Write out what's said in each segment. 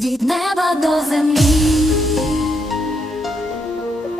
Від неба до землі.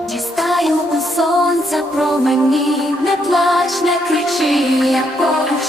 Дістаю у сонця промені, не плач, не кричи, я поруч.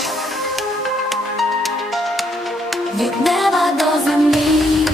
Від неба до землі,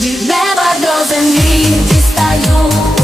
від неба до землі. Дістаю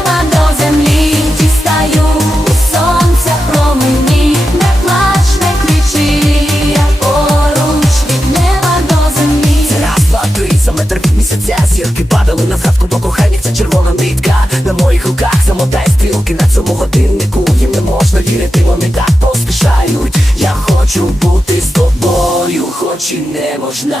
місяця. Зірки падали на згадку до кохання Ця червона нитка. На моїх руках Замотай стрілки на цьому годиннику Їм не можна вірити, вони так поспішають. Я хочу бути з тобою, хоч і не можна.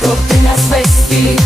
Проти нас весь світ.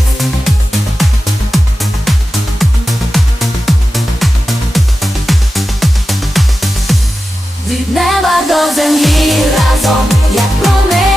Від неба до землі разом, як промені сонця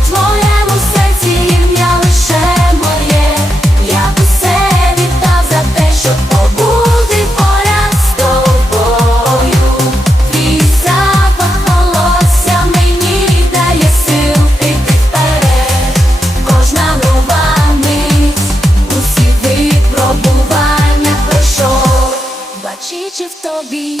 в тобі,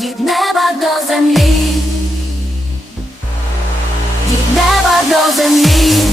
від неба до землі, від неба до землі.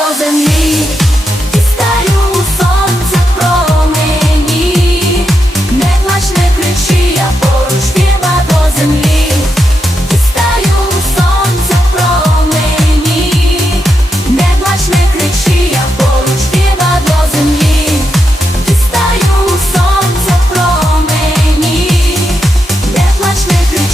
goes and